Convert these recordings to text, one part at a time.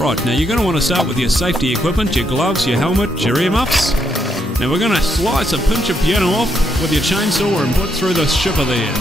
Right, now you're going to want to start with your safety equipment, your gloves, your helmet, your earmuffs. Now we're going to slice a pinch of piano off with your chainsaw and put through the shipper there.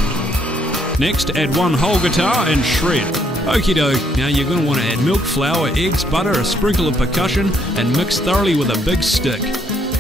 Next, add one whole guitar and shred. Okie doke, now you're going to want to add milk, flour, eggs, butter, a sprinkle of percussion, and mix thoroughly with a big stick.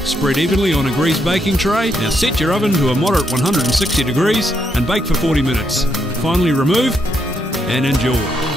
Spread evenly on a greased baking tray. Now set your oven to a moderate 160 degrees and bake for 40 minutes. Finally remove and enjoy.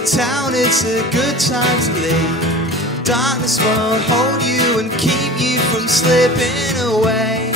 Town, it's a good time to leave. Darkness won't hold you and keep you from slipping away.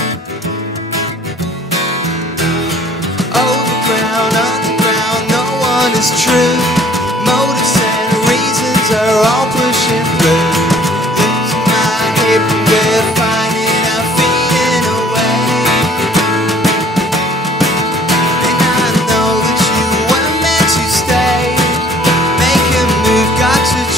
Overground, underground, no one is true.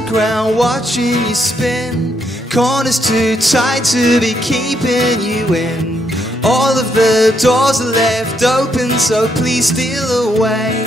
Overground, underground, watching you spin. Corners too tight to be keeping you in. All of the doors are left open, so please steal away.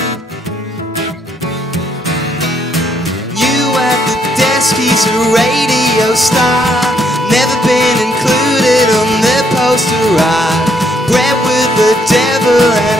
You at the desk, he's a radio star. Never been included on the poster art. Bred with the devil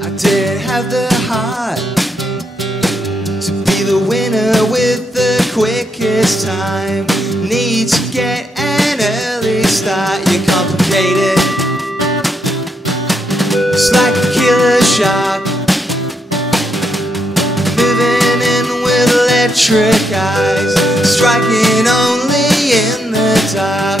electric eyes. Striking only in the dark.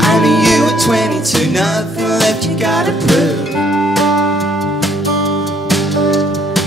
I knew you were 22, nothing left you gotta prove.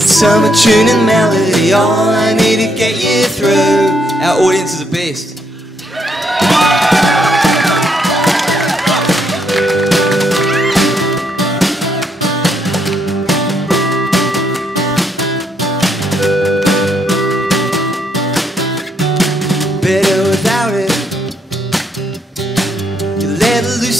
Summer tune and melody, all I need to get you through. Our audience is the best.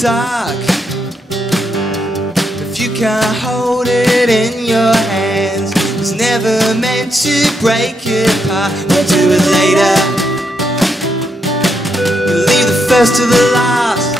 Dark. If you can't hold it in your hands. It's never meant to break apart. We'll do it later. You leave the first to the last.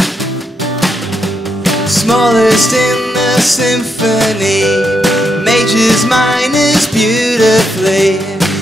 Smallest in the symphony. Majors, minors, beautifully.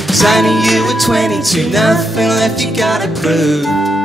Cause I knew you were 22, nothing left you gotta prove.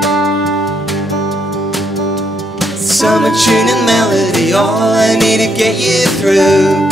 Summer tune and melody, all I need to get you through.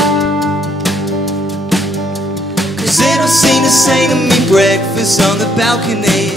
Cause it don't seem the same to me, breakfast on the balcony,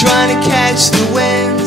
trying to catch the wind.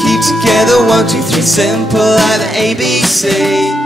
Keep together, one, two, three, simple, like ABC.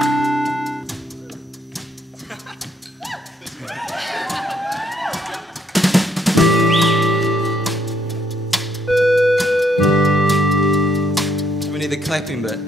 Clapping bit.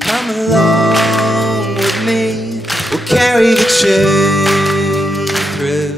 Come along with me, we'll carry the tune through.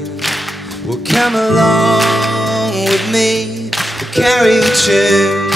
Well, come along with me, we'll carry the tune.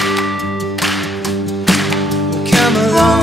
Well, come along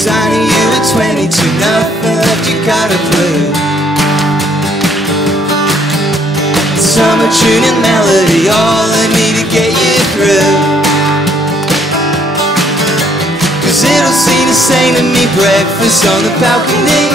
Knew you were 22, nothing left you gotta prove. Summer tune and melody, all I need to get you through. Cause it'll seem the same to me, breakfast on the balcony,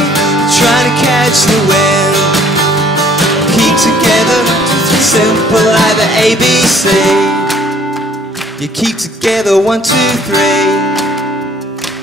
trying to catch the wind. Keep together, simple like the ABC. You keep together, one, two, three.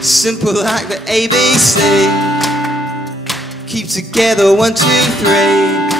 Simple like the ABC. Keep together, one, two, three.